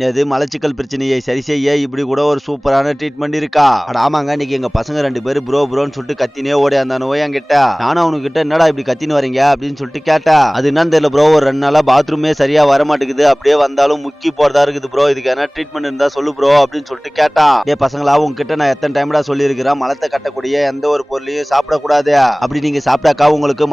நேது மலச்சிக்கல் பிரச்சனையை சரி செய்ய இப்படி கூட ஒரு சூப்பரான ட்ரீட்மெண்ட் இருக்கா? அட ஆமாங்க இன்னைக்கு எங்க பசங்க ரெண்டு பேரும் ப்ரோ ப்ரோன்னு சொல்லிட்டு கத்தினே ஓடியாந்தானோ என்கிட்ட? நானும் அவனுக்கு கிட்ட என்னடா இப்படி கத்தின்னு வரீங்க? அப்படின்னு சொல்லிட்டு கேட்டா அது என்னன்னு தெரியல ப்ரோ ஒரு ரெண்டு நாளா பாத்ரூமே சரியா வர மாட்டேங்குது அப்படியே வந்தாலும் முக்கி போறதா இருக்குது ப்ரோ இதுக்கு என்ன ட்ரீட்மெண்ட் இருந்தா சொல்லு ப்ரோ அப்படின்னு சொல்லிட்டு கேட்டான் டே பசங்களா உங்ககிட்ட நான் எத்தனை டைம்டா சொல்லியிருக்கிறேன்? மலத்தை கட்டக்கூடிய எந்த ஒரு பொருளையும் சாப்பிடக்கூடாது. அப்படி நீங்க சாப்பிட்டாக்கா உங்களுக்கு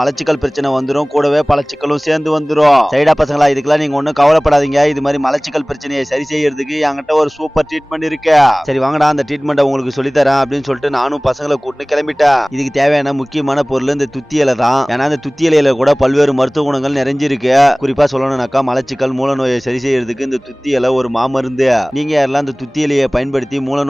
மலச்சிக்கல் பிரச்சனை வந்துடும் கூடவே பல சிக்கலும் சேர்ந்து வந்துடும் சரிடா பசங்களா இதுக்கெல்லாம் நீங்க ஒன்னும் கவலைப்படாதீங்க. இது மாதிரி மலச்சிக்கல் பிரச்சனையை சரி செய்யறதுக்கு என்கிட்ட ஒரு சூப்பர் ட்ரீட்மெண்ட் இருக்கு. சரி வாங்கடா அந்த ட்ரீட்மெண்ட்டை உங்களுக்கு சொல்லித்தரேன் அப்படின்னு சொல்லிட்டு நானும் பசங்களை கூட்டிட்டு கிளம்பிட்டேன். இதுக்கு தேவையான முக்கியமான பொருள் இந்த துத்தி இலை தான். ஏன்னா இந்த துத்தி இலையில கூட பல்வேறு மருத்துவ குணங்கள் நிறைஞ்சிருக்கு. குறிப்பா சொல்லணும்னாக்கா மலச்சிக்கல் மூல நோயை சரி செய்யறதுக்கு இந்த துத்தி இலை ஒரு மாமருந்து. நீங்க யாரெல்லாம் இந்த துத்தி இலையை பயன்படுத்தி மூல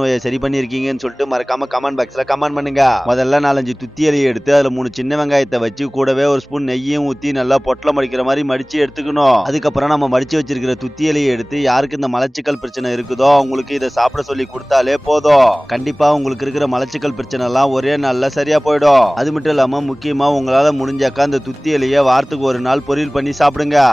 நோயை சரி பண்ணிருக்கீங்கன்னு சொல்லிட்டு மறக்காம கமெண்ட் பாக்ஸ்ல கமெண்ட் பண்ணுங்க. முதல்ல நாலஞ்சு துத்தி இலையை எடுத்து அதுல மூணு சின்ன வெங்காயத்தை வச்சு கூடவே ஒரு ஸ்பூன் நெய்யும் ஊத்தி நல்லா பொட்டலம் மடிக்கிற மாதிரி மடிச்சு எடுத்துக்கணும். அதுக்கப்புறம் நம்ம மடிச்சு வச்சிருக்கிற துத்தி இலையை எடுத்து யாருக்கு இந்த மலச்சிக்கல் பிரச்சனை இருக்குதோ அவங்களுக்கு இதை சாப்பிட சொல்லி கொடுத்தாலே போதும். கண்டிப்பா உங்களுக்கு இருக்கிற மலச்சிக்கல் பிரச்சனை எல்லாம் ஒரே நாள்ல சரியா போயிடும். அது மட்டும் இல்லாம முக்கியமா உங்களால முடிஞ்சாக்கா இந்த துத்தி இலையை வாரத்துக்கு ஒரு நாள் பொரியல் பண்ணி சாப்பிடுங்க.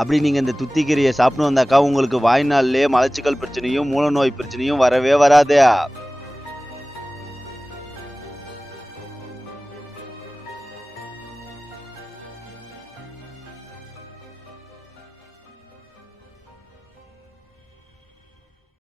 அப்படி நீங்க இந்த துத்தி கீரையை சாப்பிட்டு வந்தாக்கா உங்களுக்கு வாய்நாள்லயே மலச்சிக்கல் பிரச்சனையும் மூல நோய் பிரச்சனையும் வரவே வராது.